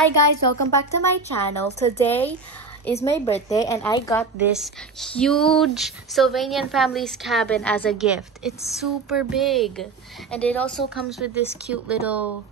Hi guys, welcome back to my channel. Today is my birthday and I got this huge Sylvanian Families cabin as a gift. It's super big. And it also comes with this cute little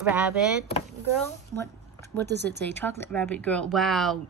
rabbit girl. What what does it say? Chocolate rabbit girl. Wow.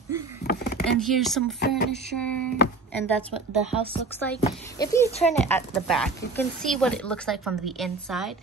and here's some furniture and that's what the house looks like. If you turn it at the back, you can see what it looks like from the inside.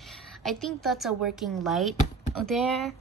I think that's a working light Oh, there.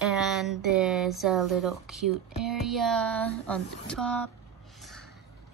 And there's a little cute area on the top.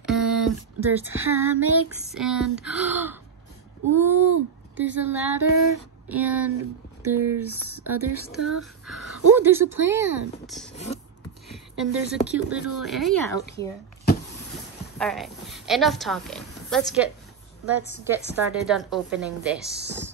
And there's hammocks and ooh there's a ladder and there's other stuff. Oh there's a plant. And there's a cute little area out here. All right enough talking. Let's get let's get started on opening this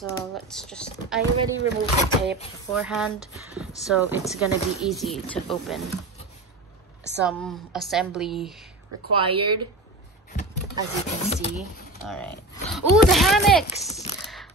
so let's just, I already removed the tape beforehand, so it's gonna be easy to open. Some assembly required, as you can see. All right. Oh, the hammocks!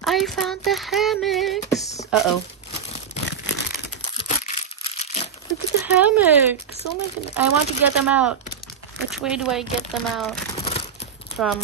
I found the hammocks. Uh-oh. Look at the hammocks. Oh my goodness. I want to get them out. Which way do I get them out? From,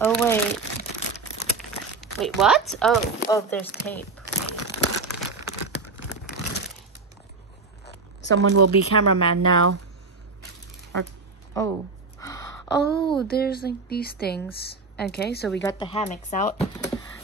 oh wait. Wait, what? Oh, oh, there's tape. Someone will be cameraman now. Or, oh. Oh, there's like these things. Okay, so we got the hammocks out.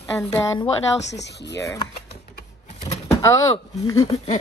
And then what else is here? Oh!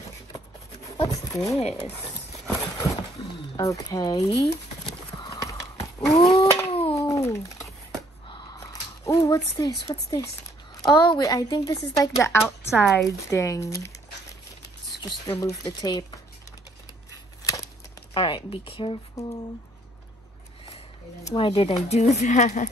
What's this? Okay. Ooh! Oh, what's this? What's this? Oh, wait, I think this is like the outside thing. Let's just remove the tape. Alright, be careful. Why did I do that?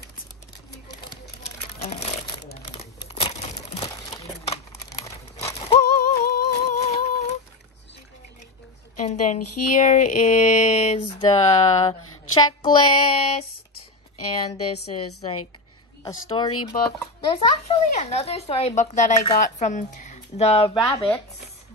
And then here is the checklist. And this is like a storybook. There's actually another storybook that I got from the rabbits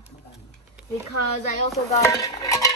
because I also got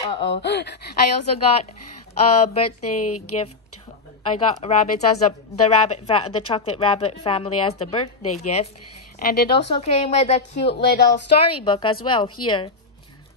uh oh I also got a birthday gift. I got rabbits as a the rabbit the chocolate rabbit family as the birthday gift, and it also came with a cute little storybook as well here.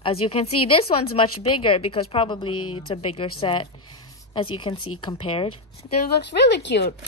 As you can see, this one's much bigger because probably it's a bigger set. As you can see, compared, it looks really cute.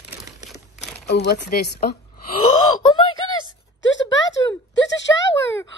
Oh, what's this? Oh, oh my goodness! There's a bathroom! There's a shower!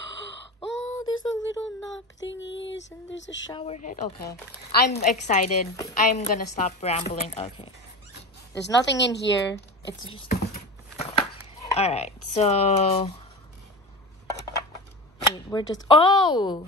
Oh, there's a little knob thingies and there's a shower head. Okay. I'm excited. I'm gonna stop rambling. Okay. There's nothing in here. It's just... Alright, so... We're just... Oh!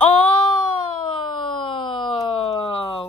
Oh!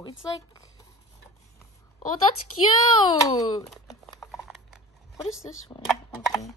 It's like Oh, that's cute. What is this one? Okay.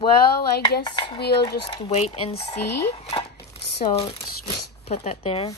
Well, I guess we'll just wait and see. So let's just put that there.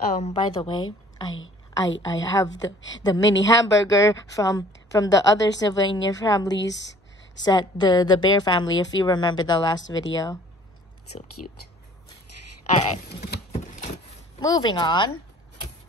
Um, by the way, I I I have the the mini hamburger from from the other Sylvania families set the the bear family if you remember the last video. So cute. All right. Moving on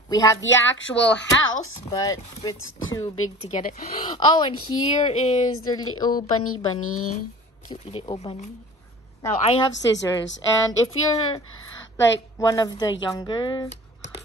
we have the actual house, but it's too big to get it. Oh, and here is the little bunny bunny. Cute little bunny. Now, I have scissors. And if you're like one of the younger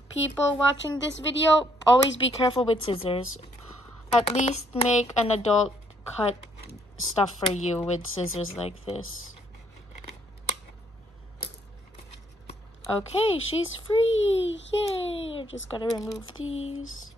people watching this video, always be careful with scissors. At least make an adult cut stuff for you with scissors like this. Okay, she's free. Yay. I just gotta remove these.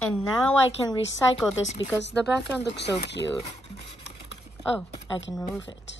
And now I can recycle this because the background looks so cute. Oh, I can remove it.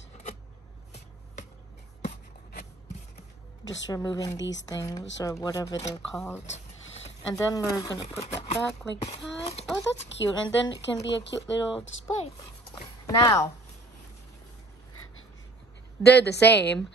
Just removing these things or whatever they're called. And then we're gonna put that back like that. Oh, that's cute. And then it can be a cute little display. Now, they're the same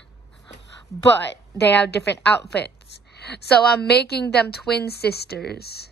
but they have different outfits. So I'm making them twin sisters.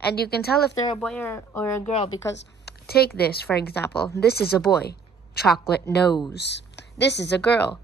And you can tell if they're a boy or, or a girl because Take this, for example. This is a boy. Chocolate nose. This is a girl.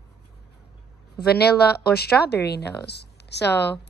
Vanilla or strawberry nose. So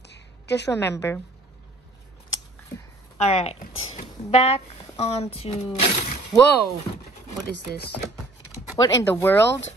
just remember. All right. Back onto. Whoa! What is this? What in the world?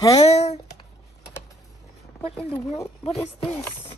Huh? What in the world? What is this?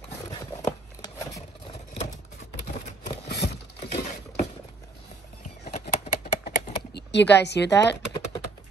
You guys hear that?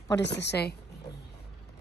What does this say?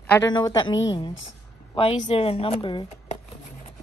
I don't know what that means. Why is there a number?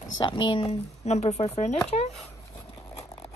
Does that mean number for furniture?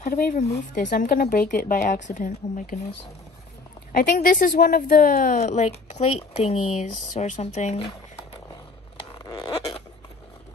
How do I remove this? I'm gonna break it by accident. Oh my goodness. I think this is one of the like plate thingies or something.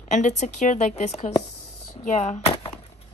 And it's secured like this because, yeah.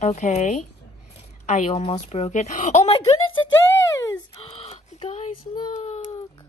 Okay. I almost broke it. Oh my goodness, it is! Guys, look.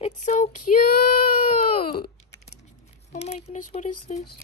It's so cute. Oh my goodness, what is this?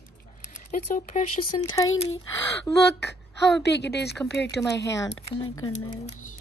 It's so precious and tiny. Look how big it is compared to my hand. Oh my goodness.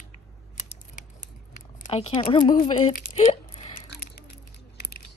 I can't remove it.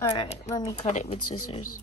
Alright, let me cut it with scissors.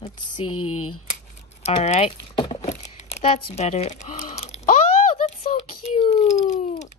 Let's see. Alright. That's better. Oh, that's so cute.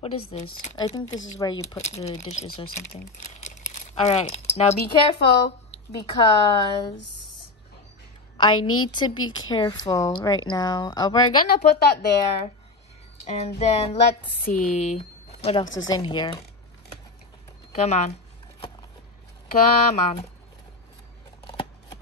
What is this? I think this is where you put the dishes or something. Alright, now be careful because I need to be careful right now. Uh, we're gonna put that there. And then let's see what else is in here. Come on. Come on.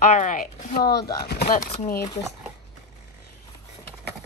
All right, hold on. Let me just.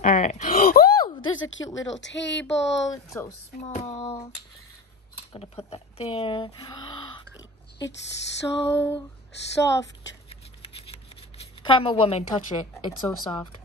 All right. Oh, there's a cute little table. It's so small. I'm Gonna put that there. It's so soft. Karma woman, touch it. It's so soft.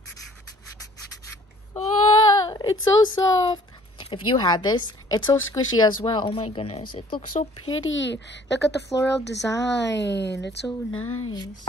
Ah, it's so soft. If you had this, it's so squishy as well. Oh my goodness. It looks so pretty. Look at the floral design. It's so nice.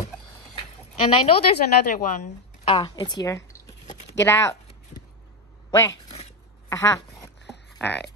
And I know there's another one. Ah, it's here. Get out. Where? Aha. Alright.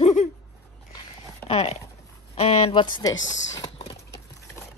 Alright. And what's this?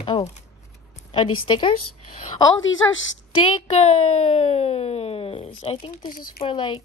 Oh. Are these stickers? Oh, these are stickers. I think this is for like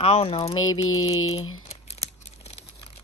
I don't know, maybe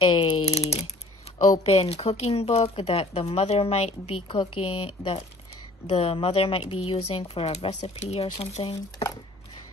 a open cooking book that the mother might be cooking that the mother might be using for a recipe or something.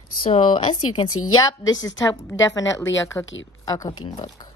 So as you can see, yep, this is definitely a cookie a cooking book.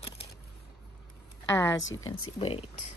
As you can see, wait.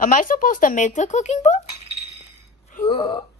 Am I supposed to make the cooking book?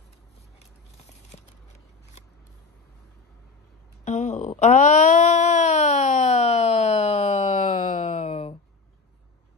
Oh. Oh.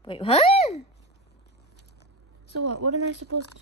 Wait, what? So what? What am I supposed to do?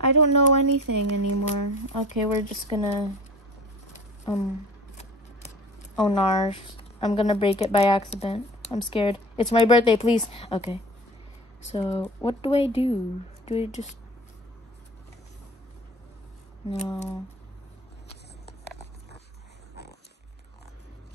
I don't know anything anymore. Okay, we're just gonna um oh nars. I'm gonna break it by accident. I'm scared. It's my birthday, please. Okay. So what do I do? Do I just No.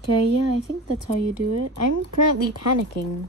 Okay, yeah, I think that's how you do it. I'm currently panicking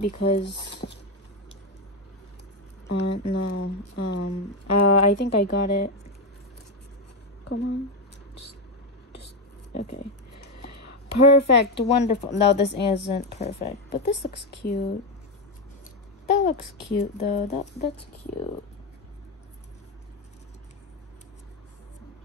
because uh no. Um uh I think I got it. Come on. Just just okay. Perfect, wonderful. No, this isn't perfect, but this looks cute. That looks cute though. That that's cute.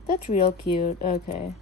That's real cute. Okay.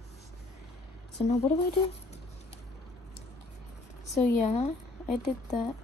So now what do I do? So yeah, I did that.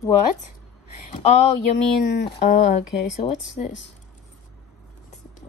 What? Oh, you mean, oh, okay. So what's this?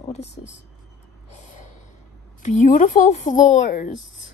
What is this? Beautiful floors.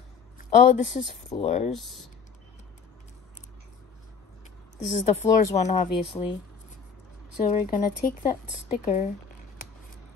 Oh, this is floors. This is the floors one, obviously. So we're gonna take that sticker.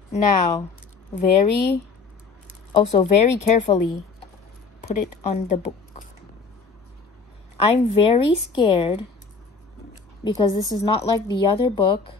Now, very also, very carefully put it on the book. I'm very scared because this is not like the other book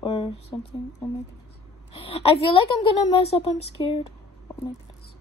or something. Oh my goodness. I feel like I'm gonna mess up. I'm scared. Oh my goodness.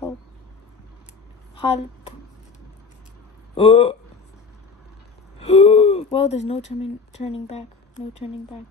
Help. Help. Uh. Oh. well, there's no turning turning back. No turning back.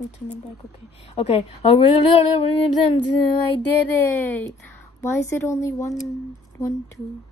Back. Okay. Okay. I did it. Why is it only one, one, two,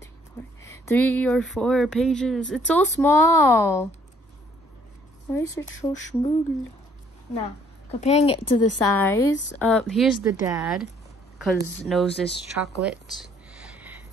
three, four, three or four pages? It's so small. Why is it so small? Now, comparing it to the size, uh, here's the dad, cause nose is chocolate.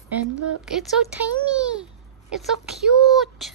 And look, it's so tiny. It's so cute.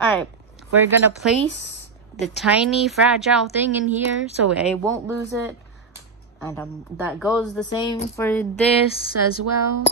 Alright, we're gonna place the tiny fragile thing in here so I won't lose it. And um, that goes the same for this as well.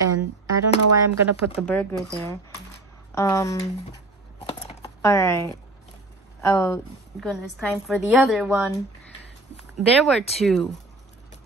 And I don't know why I'm gonna put the burger there. Um, alright. Oh, goodness, time for the other one. There were two.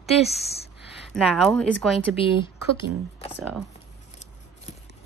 This now is going to be cooking, so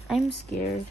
I'm scared.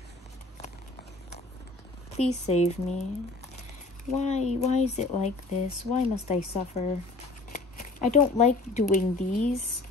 Please save me. Why? Why is it like this? Why must I suffer? I don't like doing these.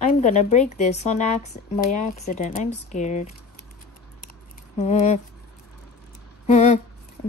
I'm gonna break this on acc my accident. I'm scared. I'm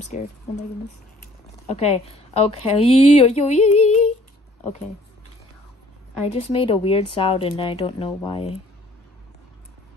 scared. Oh my goodness. Okay. Okay. Okay. I just made a weird sound and I don't know why.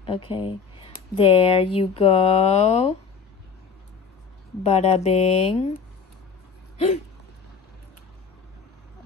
Okay. There you go. Bada bing.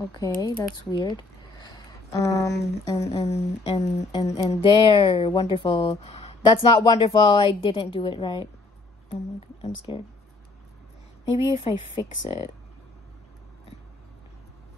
okay, that's weird. Um, and, and, and, and, and there, wonderful. That's not wonderful. I didn't do it right. Oh my god, I'm scared. Maybe if I fix it.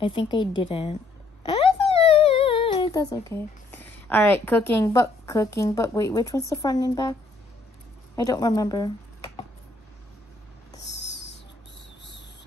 I think I didn't. That's okay. Alright, cooking, but cooking, but wait, which one's the front and back? I don't remember.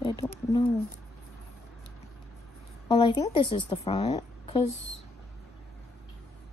I don't know. Well, I think this is the front, because...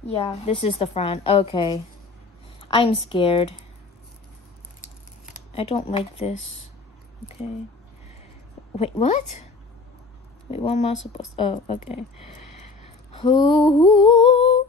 Yeah, this is the front. Okay. I'm scared. I don't like this. Okay. Wait, what? Wait, what am I supposed to... Oh, okay. Ooh,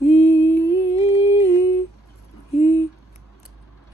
ee, ee,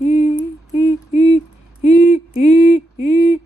ee, ee, ee, ee, ee.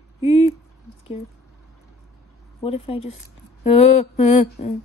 What if I just... Uh, uh, uh. I'm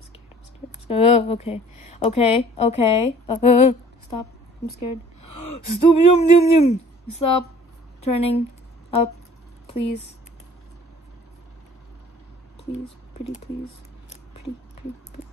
scared, I'm scared, I'm scared. Oh, okay. Okay, okay. Uh, stop. I'm scared. Stop, yum, yum, yum. Stop turning up, please. Please, pretty please. Pretty, pretty, pretty,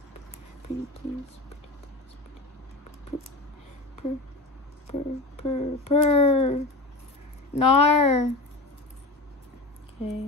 pretty please. Pretty please. Pretty, purr, purr, purr, purr. Nar. Okay.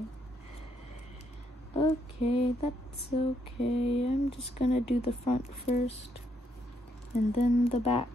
Okay, that's okay. I'm just gonna do the front first. And then the back.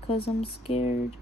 Because I'm scared.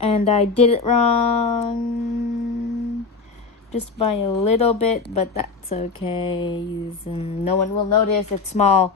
And I did it wrong. Just by a little bit, but that's okay. No one will notice. It's small.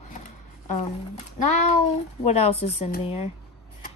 Um, now, what else is in there?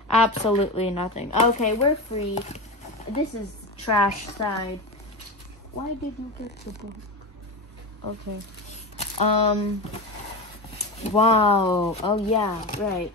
Absolutely nothing. Okay, we're free. This is trash side. Why did you get the book? Okay. Um. Wow. Oh, yeah. Right.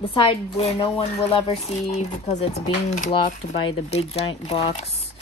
The side where no one will ever see because it's being blocked by the big giant box.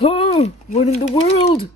Oh, what in the world?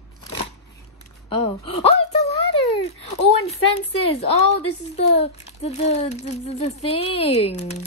Oh. Oh, it's a ladder! Oh, and fences! Oh, this is the, the, the, the, the, the thing.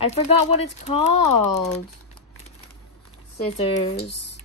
I forgot what it's called. Scissors.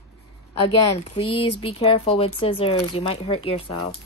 Again, please be careful with scissors. You might hurt yourself.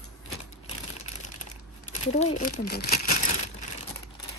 How do I open this?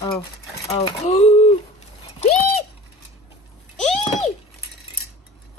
Oh. Oh.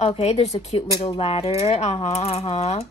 okay, there's a cute little ladder. Uh-huh, uh-huh.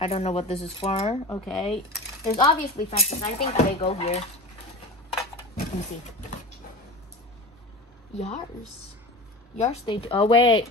I don't know what this is for. Okay. There's obviously fences. I think they go here. Let me see. Yars. Yars they do. Oh, wait.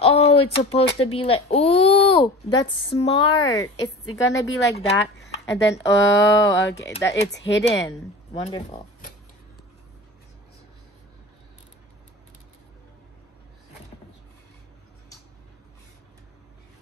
Oh, it's supposed to be like, oh, that's smart. It's gonna be like that. And then, oh, okay, that it's hidden. Wonderful.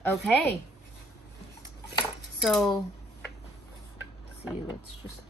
Okay. So, see, let's just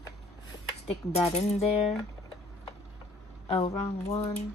stick that in there. Oh, wrong one.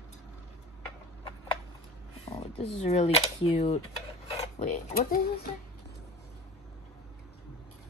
This is really cute. Wait, what does it say?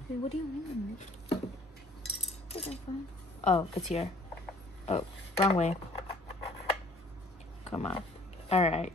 Wait, what do you mean? Oh, it's here. Oh, wrong way. Come on. Alright.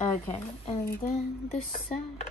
Okay, and then this side.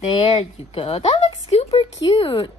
There you go. That looks super cute.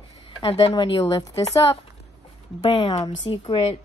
And then when you lift this up, bam, secret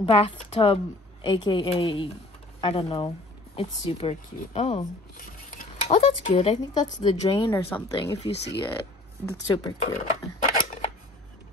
bathtub, aka, I don't know. It's super cute. Oh. Oh, that's good. I think that's the drain or something if you see it. That's super cute.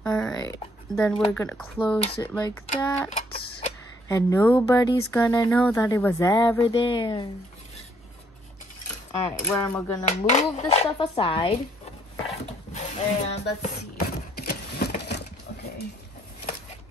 Alright. Then we're gonna close it like that. And nobody's gonna know that it was ever there. Alright, where am I gonna move the stuff aside? And let's see.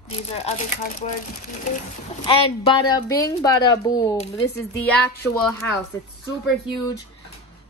These are other cardboard pieces. And bada bing, bada boom. This is the actual house. It's super huge.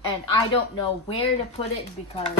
And I don't know where to put it because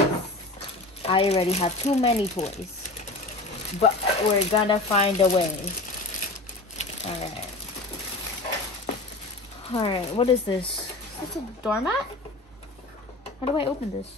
I already have too many toys. But we're gonna find a way. Alright. Alright, what is this? Is this a doormat? How do I open this?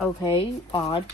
Okay, odd.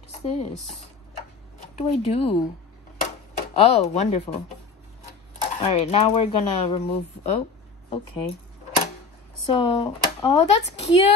What's this? Do I do? Oh, wonderful. Alright, now we're gonna remove... Oh, okay. So, oh, that's cute!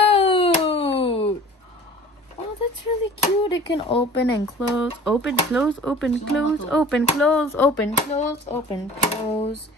Oh, that's really cute. It can open and close, open, close, open, close, open, close, open, close, open, close.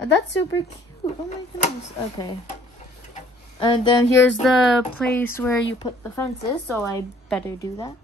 That's super cute. Oh my goodness. Okay. And then here's the place where you put the fences, so I better do that.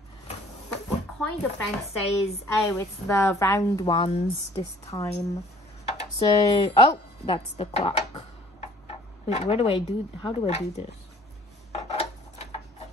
Kind of fences? Oh, it's the round ones this time. So, oh, that's the clock. Wait, where do I do, how do I do this?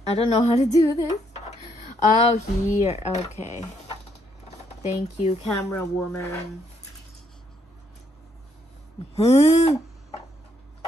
I don't know how to do this. Oh, here. Okay. Thank you, camera woman. Hmm.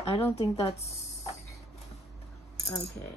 I don't think that's okay.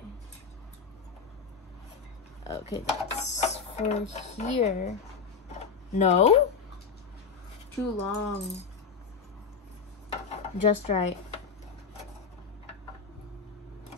Okay, that's for here. No? Too long. Just right.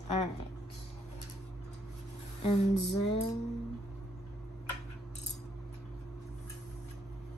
Alright and then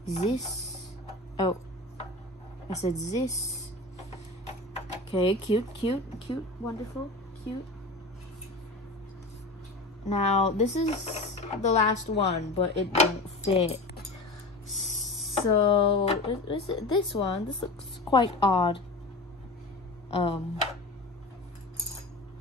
this oh I said this okay cute cute cute wonderful cute now this is the last one but it didn't fit so is it this one this looks quite odd um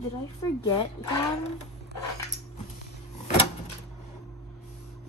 did I forget one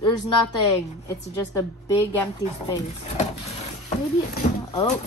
There's nothing. It's just a big empty space. Maybe it's not. Oh.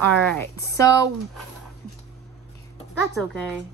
Alright, so that's okay.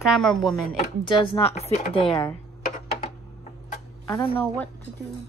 Camera woman, it does not fit there. I don't know what to do.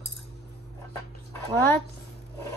What?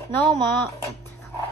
No, ma.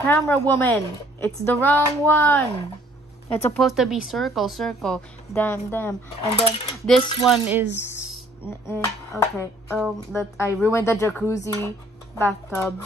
Camera woman, it's the wrong one. It's supposed to be circle, circle, damn, damn. And then this one is, okay. Um, I ruined the jacuzzi bathtub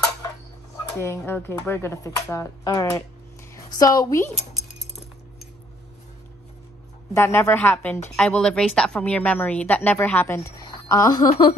thing. Okay, we're gonna fix that. All right. So we, that never happened. I will erase that from your memory. That never happened. Um,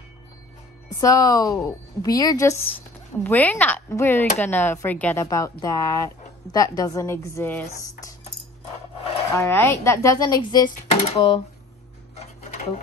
so we're just, we're not, we're gonna forget about that that doesn't exist. Alright, that doesn't exist, people. Oh.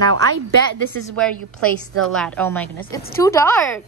Now, I bet this is where you place the lat. Oh my goodness, it's too dark.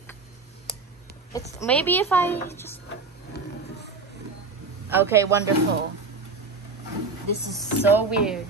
It's maybe if I just... Okay, wonderful. This is so weird.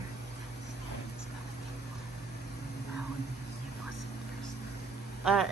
Alright.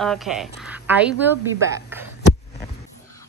Okay, I will be back.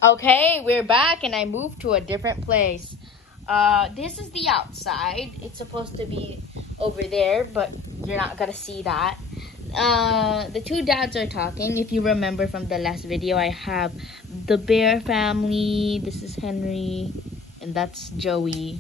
Okay, we're back and I moved to a different place. Uh, this is the outside. It's supposed to be over there, but you're not gonna see that. Uh, the two dads are talking. If you remember from the last video, I have the bear family. This is Henry, and that's Joey.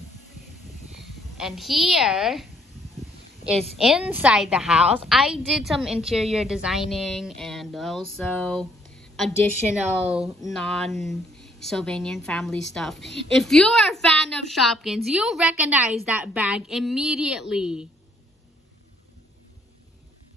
And here is inside the house. I did some interior designing and also additional non Sylvanian family stuff. If you are a fan of Shopkins, you recognize that bag immediately.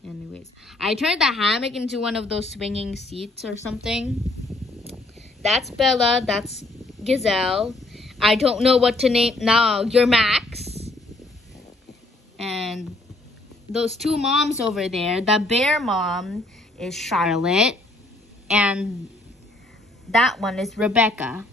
Anyways, I turned the hammock into one of those swinging seats or something. That's Bella. That's Gazelle. I don't know what to name. now. you're Max. And those two moms over there, the bear mom is Charlotte. And that one is Rebecca.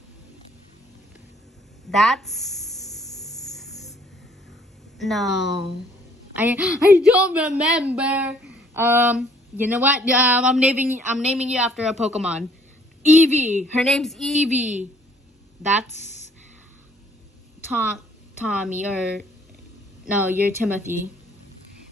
That's... No. I I don't remember. Um, you know what? Um, I'm naming I'm naming you after a Pokemon. Eevee. Her name's Eevee. That's Tom Tommy or no, you're Timothy.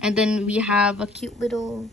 And then we have a cute little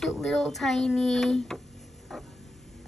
cute little tiny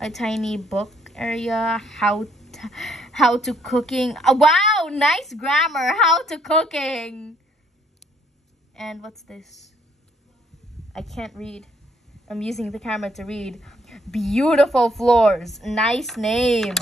a tiny book area how to, how to cooking. Oh, wow, nice grammar. How to cooking. And what's this? I can't read. I'm using the camera to read. Beautiful floors. Nice name.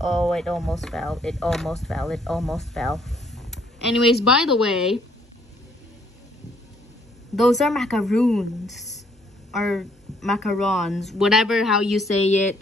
Oh, it almost fell. It almost fell. It almost fell. Anyways, by the way, those are macaroons. Or macarons. Whatever how you say it.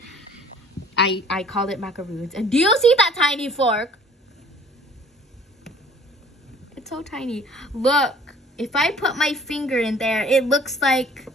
I, I call it macaroons. And do you see that tiny fork? It's so tiny. Look, if I put my finger in there, it looks like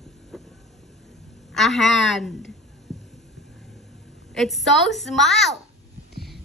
a hand. It's so small.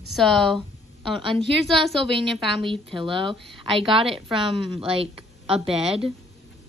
So, oh, and here's a Sylvanian family pillow. I got it from like a bed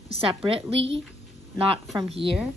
separately, not from here.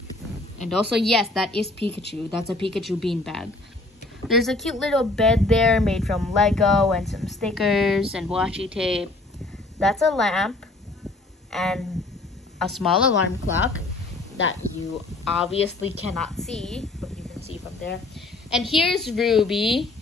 And also, yes, that is Pikachu. That's a Pikachu beanbag. There's a cute little bed there made from Lego and some stickers and washi tape. That's a lamp and a small alarm clock that you obviously cannot see, but you can see from there. And here's Ruby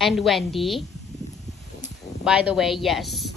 and Wendy. By the way, yes,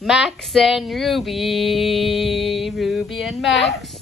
Max and Ruby. Ruby and Max.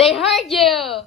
They heard you!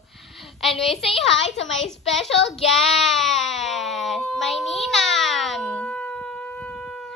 And we say hi to my special guest, my Ninang.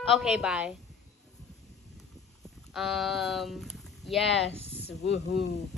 Okay, bye. Um, yes, woohoo.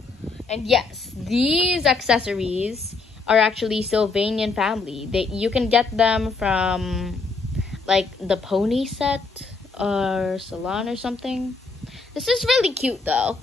And yes, these accessories are actually Sylvanian family. They you can get them from like the pony set or salon or something. This is really cute though.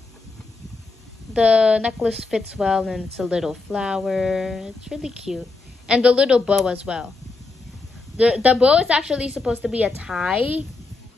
The necklace fits well and it's a little flower. It's really cute. And the little bow as well. The the bow is actually supposed to be a tie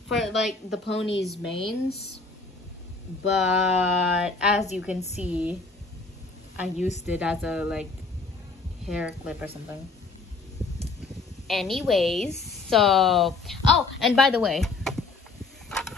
for like the pony's manes but as you can see I used it as a like hair clip or something anyways so oh and by the way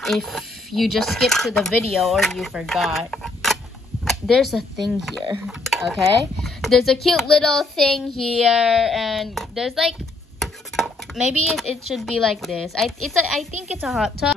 if you just skipped to the video or you forgot there's a thing here okay there's a cute little thing here and there's like maybe it, it should be like this I it's a, I think it's a hot tub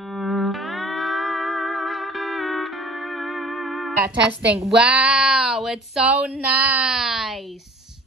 Yeah, testing. Wow, it's so nice.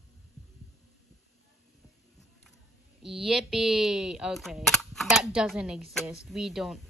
Yippee. Okay, that doesn't exist. We don't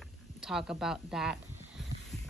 talk about that.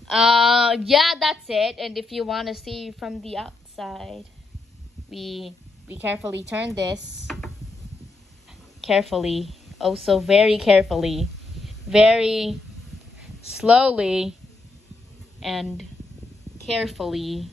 Uh, yeah, that's it. And if you want to see from the outside, we we carefully turn this. Carefully. Also very carefully. Very slowly. And carefully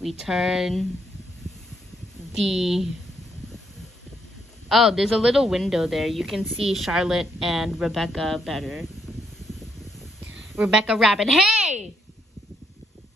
we turn the oh there's a little window there you can see Charlotte and Rebecca better Rebecca Rabbit hey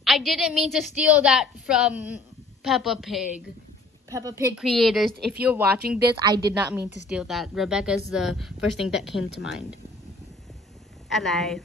I didn't mean to steal that from Peppa Pig Peppa Pig creators, if you're watching this, I did not mean to steal that. Rebecca's the first thing that came to mind. Hello.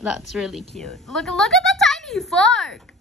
That's really cute. Look, look at the tiny fork.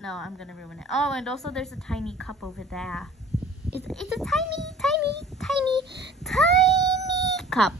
No, I'm gonna ruin it. Oh, and also there's a tiny cup over there. It's, it's a tiny, tiny, tiny, tiny cup.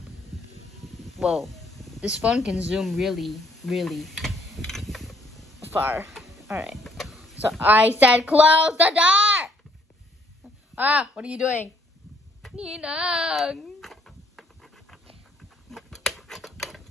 Whoa. This phone can zoom really, really far. Alright. So I said close the door! Ah, what are you doing? Nina!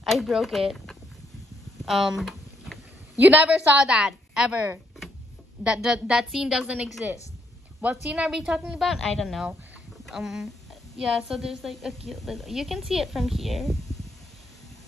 I broke it. Um, you never saw that, ever. That, that, that scene doesn't exist. What scene are we talking about? I don't know. Um, yeah, so there's like a cute little, you can see it from here.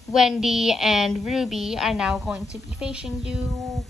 Wendy and Ruby are now going to be facing you.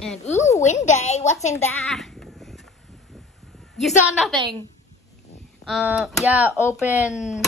And ooh, Wendy, what's in there? You saw nothing. Uh, yeah, open.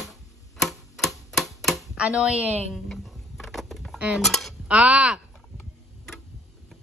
Annoying. And ah,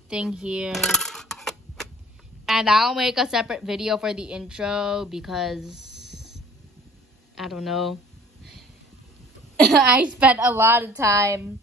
thing here. And I'll make a separate video for the intro because I don't know. I spent a lot of time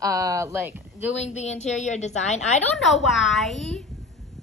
uh like doing the interior design. I don't know why.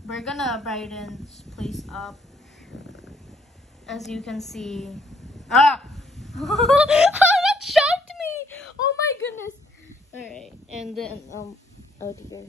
We're gonna brighten this place up. As you can see. Ah! oh, that shocked me! Oh my goodness. Alright, and then, um, oh dear.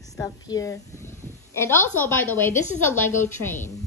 Stuff here. And also, by the way, this is a Lego train.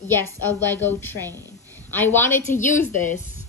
Yes, a Lego train. I wanted to use this,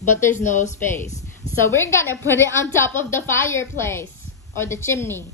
but there's no space. So we're gonna put it on top of the fireplace or the chimney.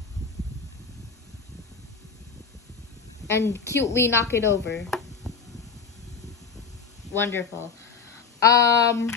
And cutely knock it over. Wonderful. Um,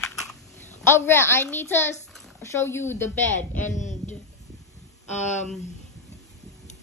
alright, I need to show you the bed and um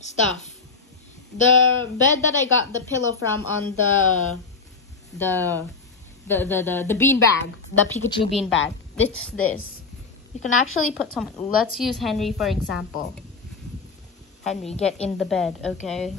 stuff. The bed that I got the pillow from on the the the the the, the bean bag, the Pikachu bean bag. It's this. You can actually put some, let's use Henry for example. Henry, get in the bed, okay?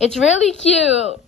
It's really cute.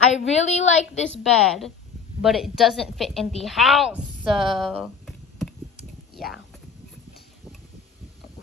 I really like this bed, but it doesn't fit in the house, so yeah.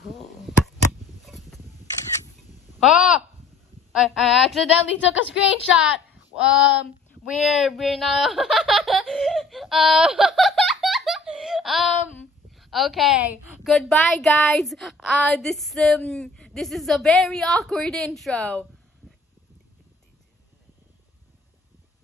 Ooh. Oh! I, I accidentally took a screenshot. Um, we're we're not uh, um okay. Goodbye guys. Uh this um this is a very awkward intro.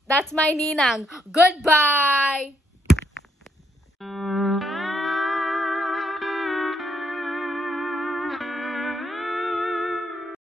That's my ninang. Goodbye